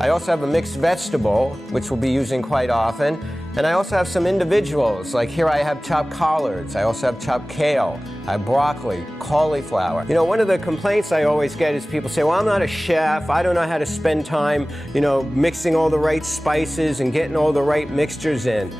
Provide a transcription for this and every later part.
I also have a mixed vegetable, which we'll be using quite often. And I also have some individuals, like here I have chopped collards, I also have chopped kale, I have broccoli, cauliflower. You know, one of the complaints I always get is people say, well, I'm not a chef, I don't know how to spend time, you know, mixing all the right spices and getting all the right mixtures in.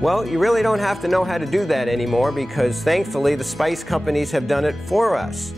Well, you really don't have to know how to do that anymore because thankfully the spice companies have done it for us.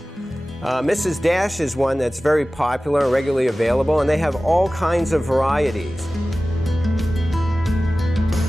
Uh, Mrs. Dash is one that's very popular and regularly available, and they have all kinds of varieties.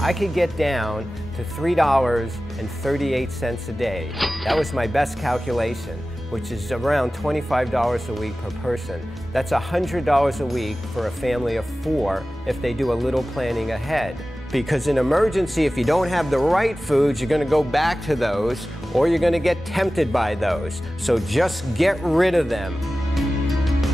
I could get down to $3.38 a day. That was my best calculation, which is around $25 a week per person. That's $100 a week for a family of four if they do a little planning ahead. Because in emergency, if you don't have the right foods, you're going to go back to those or you're going to get tempted by those. So just get rid of them.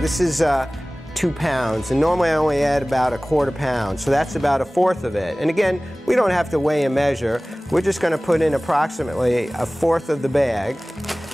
This is uh, two pounds, and normally I only add about a quarter pound, so that's about a fourth of it. And again, we don't have to weigh and measure. We're just going to put in approximately a fourth of the bag,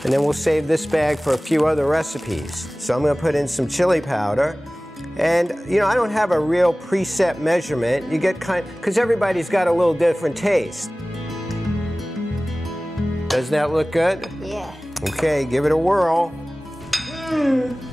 and then we'll save this bag for a few other recipes. So I'm going to put in some chili powder, and you know, I don't have a real preset measurement. You get kind, because everybody's got a little different taste. Doesn't that look good? Yeah. Okay, give it a whirl. Mmm.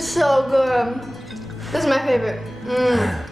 It's so good. This is my favorite. Mmm.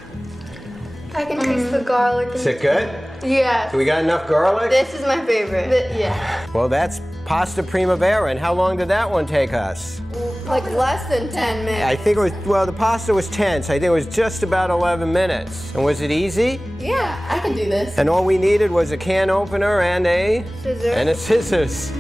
I can taste the mm. garlic. Is it good? Yes. Do we got enough garlic? This is my favorite. Th- yeah. Well, that's pasta primavera, and how long did that one take us? Like less than 10 minutes. I think it was, well, the pasta was tense. I think it was just about 11 minutes. And was it easy? Yeah, I can do this. And all we needed was a can opener and a... Scissors. And a scissors.